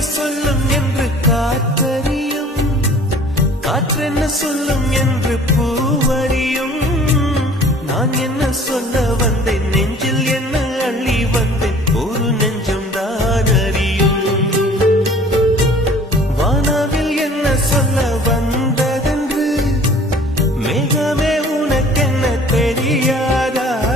சொல்லும் என்று காற்றறியும் காற்றென்ன சொல்லும் என்று பூவறியும். நான் என்ன சொல்ல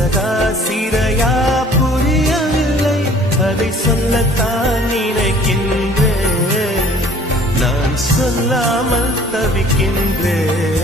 சிறகா சிறையா புரியவில்லை. அதை சொல்லத்தான் நினைக்கின்றேன். நான் சொல்லாமல் தவிக்கின்றேன்.